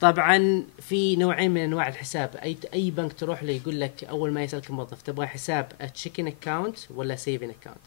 طبعا في نوعين من أنواع الحساب أي أي بنك تروح له يقول لك أول ما يسألك الموظف تبغى حساب checking account ولا saving account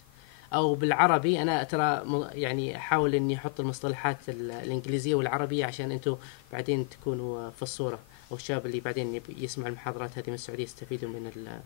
أو بالعربي أنا ترى يعني أحاول إني أحط المصطلحات ال- الإنجليزية والعربية عشان أنتم بعدين تكونوا في الصورة أو الشباب اللي بعدين يسمع المحاضرات هذه من السعودية يستفيدوا من ال-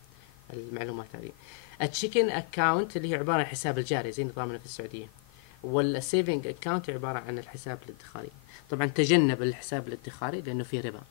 المعلومات هذه. ال checking account اللي هي عبارة عن الحساب الجاري زي نظامنا في السعودية. وال saving account عبارة عن الحساب الادخاري. طبعا تجنب الحساب الادخاري لأنه فيه ربا.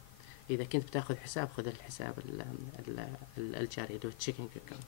إذا كنت بتأخذ حساب خذ الحساب ال- ال- ال- الجاري اللي هو ال checking account.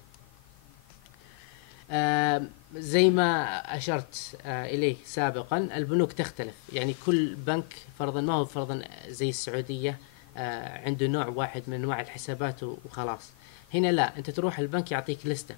آه، زي ما أشرت آه، إليه سابقا البنوك تختلف يعني كل بنك فرضا ما هو فرضا زي السعودية آه، عنده نوع واحد من أنواع الحسابات وخلاص هنا لا أنت تروح البنك يعطيك لستة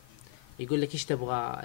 يقول لك إيش تبغى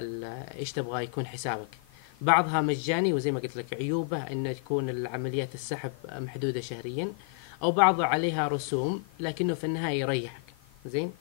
إيش تبغى يكون حسابك بعضها مجاني وزي ما قلت لك عيوبه إنه تكون العمليات السحب محدودة شهريا أو بعضها عليها رسوم لكنه في النهاية يريحك. زين؟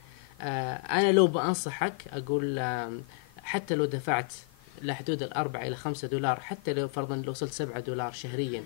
آه أنا لو بأنصحك أقول آه حتى لو دفعت لحدود الأربعة إلى خمسة دولار حتى لو فرضا لو وصلت سبعة دولار شهريا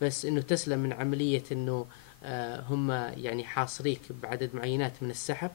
بس إنه تسلم من عملية إنه آه هم يعني حاصريك بعدد معينات من السحب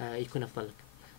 آه يكون أفضل لك.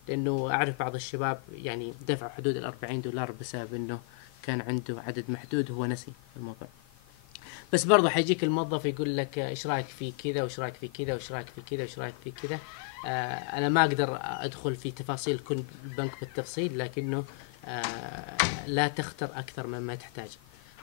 لأنه أعرف بعض الشباب يعني دفعوا حدود الأربعين دولار بسبب إنه كان عنده عدد محدود وهو نسي الموضوع. بس برضه حيجيك الموظف يقول لك إيش رأيك في كذا؟ وإيش رأيك في كذا؟ وإيش رأيك في كذا؟ وإيش رأيك في كذا؟ آه أنا ما أقدر أدخل في تفاصيل كل بنك بالتفصيل لكنه آه لا تختر أكثر مما تحتاج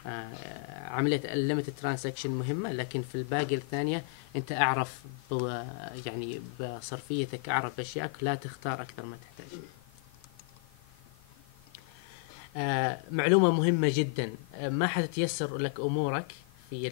آه عملية الليمت ترانزاكشن مهمة لكن في الباقي الثانية أنت أعرف يعني بصرفيتك أعرف باشيائك لا تختار أكثر ما تحتاج آه معلومة مهمة جدا. آه ما حتتيسر لك أمورك في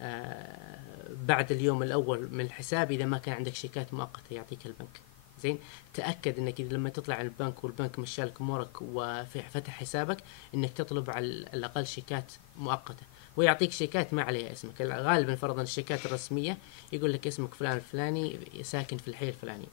آه، بعد اليوم الأول من الحساب إذا ما كان عندك شيكات مؤقتة يعطيك البنك. زين؟ تأكد إنك إذا لما تطلع البنك والبنك مشالك أمورك وفتح حسابك إنك تطلب على الأقل شيكات مؤقتة. ويعطيك شيكات ما عليها اسمك. غالبا فرضا الشيكات الرسمية يقول لك اسمك فلان الفلاني ساكن في الحي الفلاني.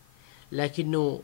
لكنه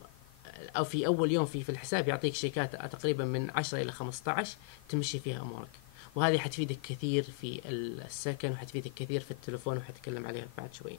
أو في أول يوم في في الحساب يعطيك شيكات تقريبا من 10 إلى 15 تمشي فيها أمورك. وهذه حتفيدك كثير في السكن وحتفيدك كثير في التلفون وحتكلم عليها بعد شوي.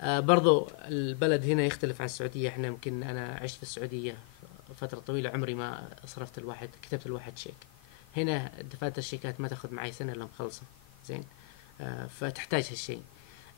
آه برضو البلد هنا يختلف عن السعودية. إحنا يمكن أنا عشت في السعودية فترة طويلة عمري ما صرفت الواحد كتبت الواحد شيك. هنا دفاتر الشيكات ما تأخذ معي سنة إلا مخلصة. زين؟ آه فتحتاج هالشيء.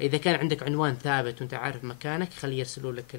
إذا كان عندك عنوان ثابت وأنت عارف مكانك خلي يرسلوا لك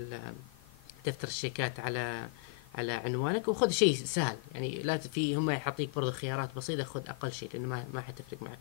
دفتر الشيكات على على عنوانك وخذ شيء سهل. يعني لا في هم يعطيك برضو خيارات بسيطة خذ أقل شيء لأنه ما ما حتفرق معك.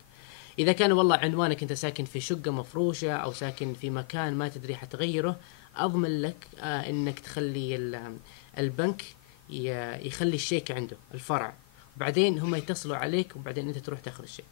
إذا كان والله عنوانك أنت ساكن في شقة مفروشة أو ساكن في مكان ما تدري حتغيره أضمن لك آه إنك تخلي ال- البنك يخلي الشيك عنده الفرع. وبعدين هم يتصلوا عليك وبعدين أنت تروح تاخذ الشيك.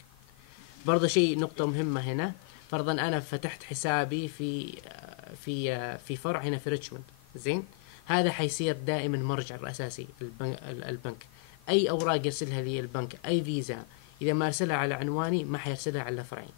برضه شيء نقطة مهمة هنا. فرضا أنا فتحت حسابي في آه، في آه، في فرع هنا في ريتشموند. زين؟ هذا حيصير دائما مرجع الاساسي البنك, البنك. أي أوراق يرسلها لي البنك أي فيزا إذا ما أرسلها على عنواني ما حيرسلها على فرعي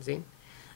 زين؟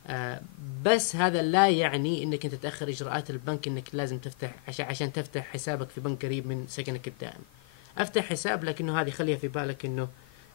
آه بس هذا لا يعني إنك أنت تاخر اجراءات البنك إنك لازم تفتح عشان عشان تفتح حسابك في بنك قريب من سكنك الدائم. أفتح حساب لكنه هذه خليها في بالك انه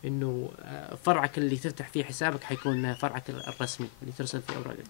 إنه آه، فرعك اللي تفتح فيه حسابك حيكون فرعك الرسمي اللي ترسل فيه أوراقك.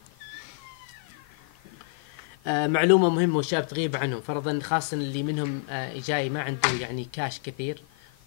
آه، معلومة مهمة والشباب تغيب عنهم فرضا خاصة اللي منهم آه، جاي ما عنده يعني كاش كثير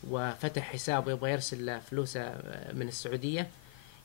وفتح حساب ويبغى يرسل فلوسه آه، من السعودية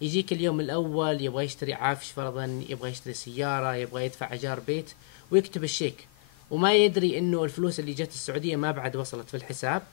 يجيك اليوم الأول يبغى يشتري عفش فرضا يبغى يشتري سيارة يبغى يدفع أجار بيت ويكتب الشيك. وما يدري إنه الفلوس اللي جت السعودية ما بعد وصلت في الحساب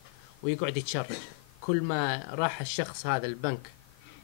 ويقعد يتشرج. كل ما راح الشخص هذا البنك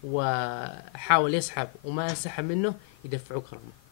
وحاول يسحب وما انسحب منه يدفعوك غرامه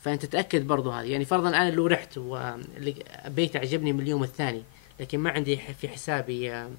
فأنت تاكد برضو هذه. يعني فرضا أنا لو رحت وبيت عجبني من اليوم الثاني لكن ما عندي في حسابي آه،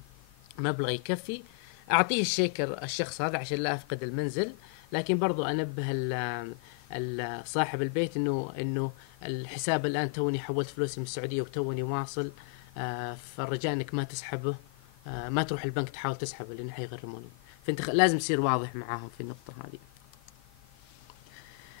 مبلغ يكفي أعطيه الشيكر الشخص هذا عشان لا أفقد المنزل. لكن برضو أنبه ال- ال- صاحب البيت انه إنه الحساب الآن توني حولت فلوسي من السعودية وتوني واصل آه، فالرجاء إنك ما تسحبه آه، ما تروح البنك تحاول تسحبه لأنه حيغرموني. فأنت لازم تصير واضح معاهم في النقطة هذه. آه،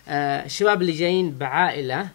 الشباب اللي جايين بعائلة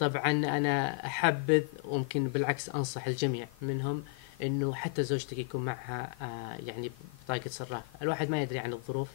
طبعا أنا أحبذ وممكن بالعكس أنصح الجميع منهم إنه حتى زوجتك يكون معها آه، يعني بطاقة صراف. الواحد ما يدري عن الظروف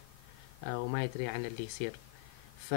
آه، وما يدري عن اللي يصير. ف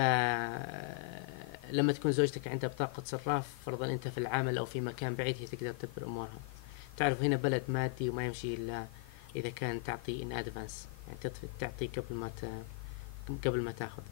لما تكون زوجتك عندها بطاقة صراف فرضا أنت في العمل أو في مكان بعيد هي تقدر تدبر أمورها. تعرف هنا بلد مادي وما يمشي إلا إذا كان تعطي ان ادفانس يعني تعطي قبل ما ت... قبل ما تاخذ.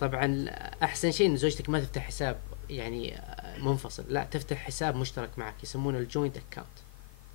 طبعا أحسن شيء إن زوجتك ما تفتح حساب يعني منفصل لا تفتح حساب مشترك معك يسمونه ال joint account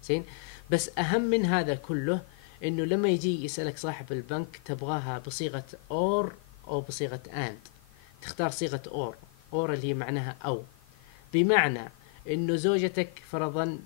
زين؟ بس أهم من هذا كله إنه لما يجي يسألك صاحب البنك تبغاها بصيغة or أو بصيغة and تختار صيغة or or اللي هي معناها أو. بمعنى إنه زوجتك فرضا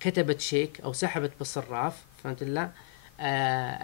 كتبت شيك أو سحبت بالصراف فهمت الله؟ آه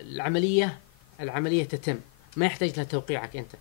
العملية العملية تتم. ما يحتاج لها توقيعك أنت.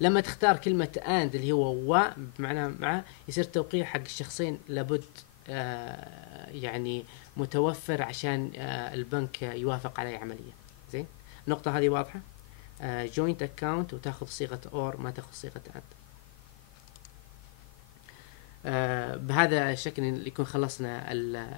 لما تختار كلمة and اللي هو و بمعنى مع يصير توقيع حق الشخصين لابد آه يعني متوفر عشان آه البنك يوافق على عملية. زين؟ النقطة هذه واضحة؟ joint آه account وتأخذ صيغة or ما تأخذ صيغة and آه بهذا الشكل يكون خلصنا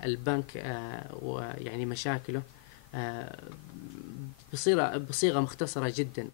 البنك آه ويعني مشاكله. آه بصيغه بصيغة مختصرة جدا.